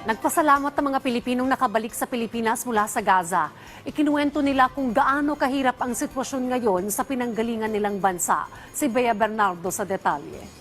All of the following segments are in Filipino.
Nagpasalamat ang mga Pilipinong nakabalik sa Pilipinas mula sa Gaza. Ikinuwento nila kung gaano kahirap ang sitwasyon ngayon sa pinanggalingan nilang bansa. Si Bea Bernardo sa detalye.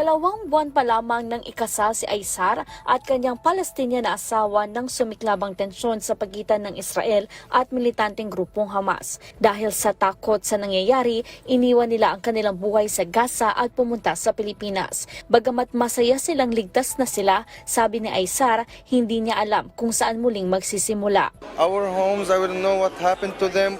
Dalawang buwan pa lamang nang ikasal si Aysar at kanyang Palestinian na asawa ng sumiklabang tensyon sa pagitan ng Israel at militanteng grupong Hamas. Dahil sa takot sa nangyayari, iniwan nila ang kanilang buhay sa Gaza at pumunta sa Pilipinas. Bagamat masaya silang ligtas na sila, sabi ni Aysar, hindi niya alam kung saan muling magsisimula. Our homes, I wouldn't know what happened to them.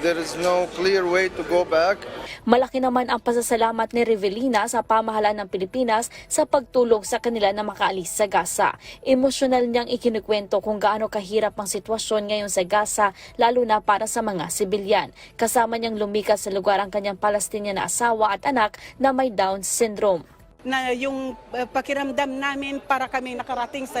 There is no clear way to go back. Malaki naman ang pasasalamat ni Revelina sa pamahalaan ng Pilipinas sa pagtulong sa kanila na makaalis sa Gaza. Emosyonal niyang ikinukwento kung gaano kahirap ang sitwasyon ngayon sa Gaza, lalo na para sa mga sibilyan. Kasama niyang lumikas sa lugar ang kanyang Palestinian na asawa at anak na may Down syndrome. na yung uh, pakiramdam namin para kami nakarating sa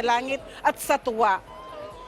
langit at sa tuwa.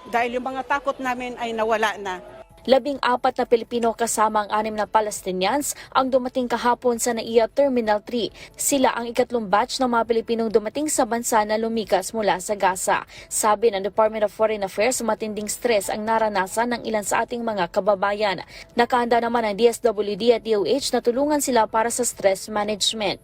Dahil yung mga takot namin ay nawala na. Labing apat na Pilipino kasama ang anim na Palestinians ang dumating kahapon sa NAIA Terminal 3. Sila ang ikatlong batch ng mga Pilipinong dumating sa bansa na lumikas mula sa Gaza. Sabi ng Department of Foreign Affairs, matinding stress ang naranasan ng ilan sa ating mga kababayan. Nakahanda naman ang DSWD at DOH na tulungan sila para sa stress management.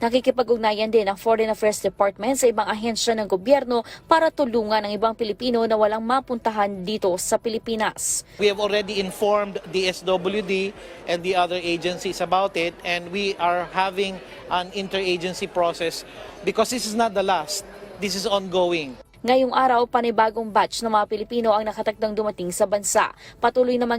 Nakikipag-ugnayan din ang Foreign Affairs Department sa ibang ahensya ng gobyerno para tulungan ang ibang Pilipino na walang mapuntahan dito sa Pilipinas. We have already informed the SWD and the other agencies about it, and we are having an interagency process because this is not the last. This is ongoing. Ngayong araw, panibagong batch ng mga Pilipino ang nakatakdang dumating sa bansa. Patuloy naman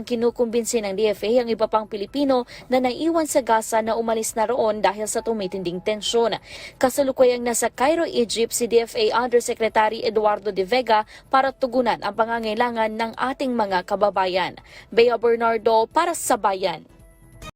kinukumbinsi ng DFA ang iba pang Pilipino na naiwan sa Gaza na umalis na roon dahil sa tumitinding tensyon. Kasalukuyang nasa Cairo, Egypt si DFA Undersecretary Eduardo De Vega para tugunan ang pangangailangan ng ating mga kababayan. Bea Bernardo para sa Bayan.